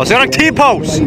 Oh, so you're like T-pose.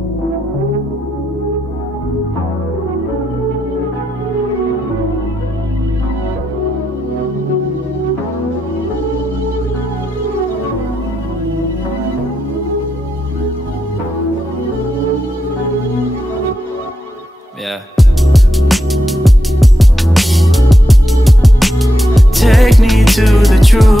To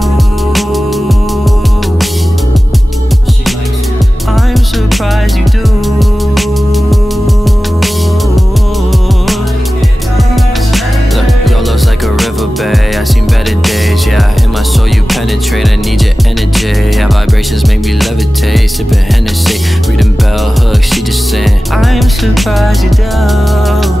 days, yeah. In my soul, you penetrate. I need your energy. Yeah, vibrations make me levitate. Sipping Hennessy, reading bell hooks. She just saying, I'm surprised you don't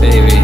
Baby,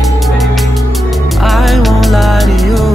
I won't lie to you.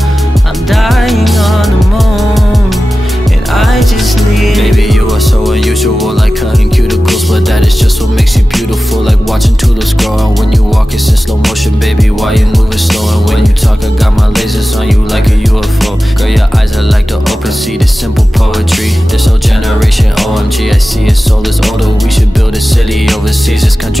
So unusual, like cutting cuticles, but that is just what makes you beautiful. Like watching tulips grow, and when you walk, it's in slow motion, baby. Why you moving slow? And when you talk, I got my lasers on you like a UFO. Girl, your eyes are like the open sea, the simple poetry. This whole generation, OMG, I see your soul is older. We should build a city overseas. This country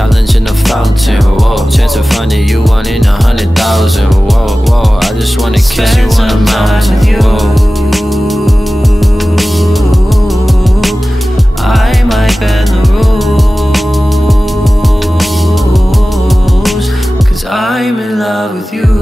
challenge in the fountain. Whoa, chance of finding you one in a hundred thousand. Whoa, whoa, I just wanna kiss you on a mountain. Whoa. I might bend the rules Cause I'm in love with you You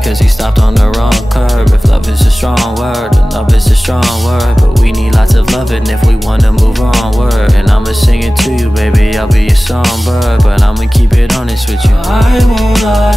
because he stopped on the wrong curb. If love is a strong word, then love is a strong word. But we need lots of loving if we wanna move onward. And I'ma sing it to you, baby. I'll be your songbird, but I'ma keep it honest with you. I won't lie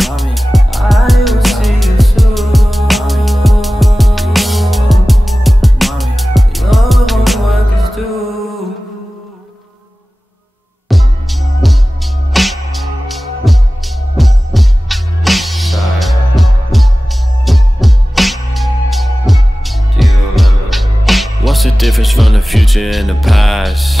In the past.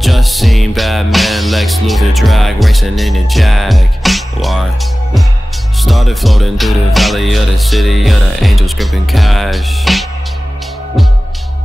Just seen Batman, Lex Luthor drag racing in a jag. Why? Started floating through the valley of the city of the angels gripping cash.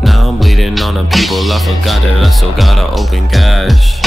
Now I'm bleeding on the people, I forgot that I still got an open cash.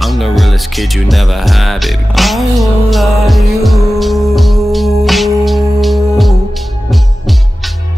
I'm the realest kid you never had, baby. I will lie you.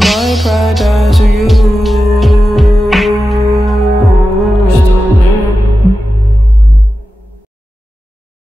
My pride dies you.